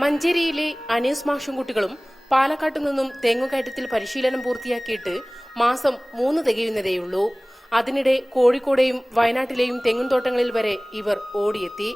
മഞ്ചേരിയിലെ അനീസ് മാഷുംകുട്ടികളും പാലക്കാട്ടു നിന്നും തെങ്ങുകയറ്റത്തിൽ പരിശീലനം പൂർത്തിയാക്കിയിട്ട് മാസം മൂന്ന് തികയുന്നതേയുള്ളൂ. അതിനിടെ കോഴിക്കോടെയും വയനാട്ടിലെയും തെങ്ങുംതോട്ടങ്ങളിൽ വരെ ഇവർ ഓടിയെത്തി.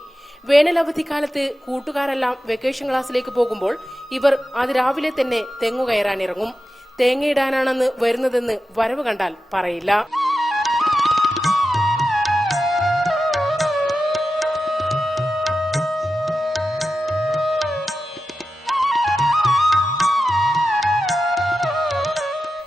വേനൽ വേനലവധിക്കാലത്ത് കൂട്ടുകാരെല്ലാം വെക്കേഷൻ ക്ലാസ്സിലേക്ക് പോകുമ്പോൾ ഇവർ അതിരാവിലെ തന്നെ തെങ്ങു കയറാനിറങ്ങും തേങ്ങയിടാനാണെന്ന് വരുന്നതെന്ന് വരവ് കണ്ടാൽ പറയില്ല.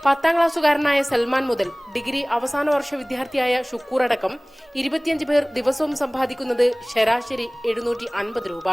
പത്താം ക്ലാസ്സുകാരനായ സൽമാൻ മുതൽ ഡിഗ്രി അവസാന വർഷ വിദ്യാർത്ഥിയായ ഷുക്കൂർ അടക്കം ഇരുപത്തിയഞ്ച് പേർ ദിവസവും സമ്പാദിക്കുന്നത് ശരാശരി എഴുന്നൂറ്റി അൻപത് രൂപ.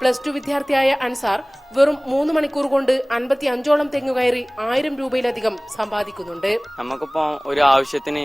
പ്ലസ് ടു വിദ്യാർത്ഥിയായ അൻസാർ വെറും മൂന്ന് മണിക്കൂർ കൊണ്ട് അൻപത്തി അഞ്ചോളം തെങ്ങുകയറി ആയിരം രൂപയിലധികം സമ്പാദിക്കുന്നുണ്ട്. നമുക്കിപ്പോ ഒരു ആവശ്യത്തിന്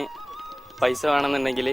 പൈസ വേണമെന്നുണ്ടെങ്കിൽ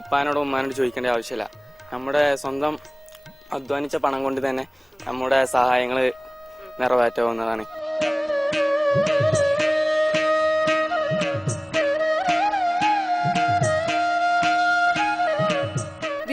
ഉപ്പാനോടും ഉമ്മാനോട് ചോദിക്കേണ്ട ആവശ്യമില്ല. നമ്മുടെ സ്വന്തം അധ്വാനിച്ച പണം കൊണ്ട് തന്നെ നമ്മുടെ സഹായങ്ങൾ നിറവേറ്റാവുന്നതാണ്.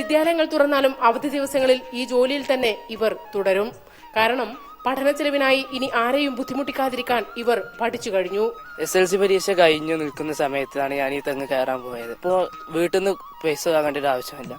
വിദ്യാലയങ്ങൾ തുറന്നാലും അവധി ദിവസങ്ങളിൽ ഈ ജോലിയിൽ തന്നെ ഇവർ തുടരും. കാരണം പഠന ചെലവിനായി ഇനി ആരെയും ബുദ്ധിമുട്ടിക്കാതിരിക്കാൻ ഇവർ പഠിച്ചു കഴിഞ്ഞു. എസ് എൽ സി പരീക്ഷ കഴിഞ്ഞു നിൽക്കുന്ന സമയത്താണ് ഞാൻ ഈ തെങ്ങ് കയറാൻ പോയത്. ഇപ്പോൾ വീട്ടിൽ നിന്ന് പൈസ വാങ്ങേണ്ട ഒരു ആവശ്യമില്ല.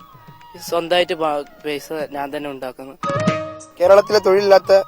സ്വന്തമായിട്ട് പൈസ ഞാൻ തന്നെ ഉണ്ടാക്കുന്നു. കേരളത്തിലെ തൊഴിലില്ലാത്ത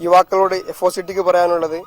യുവാക്കളോട് എഫ് ഒ സിറ്റിക്ക് പറയാനുള്ളത്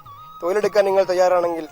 തൊഴിലെടുക്കാൻ നിങ്ങൾ തയ്യാറാണെങ്കിൽ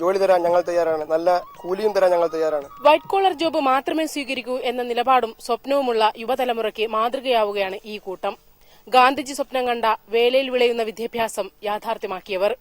ജോലി തരാൻ ഞങ്ങൾ തയ്യാറാണ്. നല്ല കൂലിയും തരാൻ ഞങ്ങൾ തയ്യാറാണ്. വൈറ്റ് കോളർ ജോബ് മാത്രമേ സ്വീകരിക്കൂ എന്ന നിലപാടും സ്വപ്നവുമുള്ള യുവതലമുറയ്ക്ക് മാതൃകയാവുകയാണ് ഈ കൂട്ടം. ഗാന്ധിജി സ്വപ്നം കണ്ട വേലയിൽ വിളയുന്ന വിദ്യാഭ്യാസം യാഥാർത്ഥ്യമാക്കിയവർ.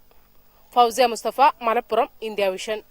Fousiya Mustafa Malappuram India Vision.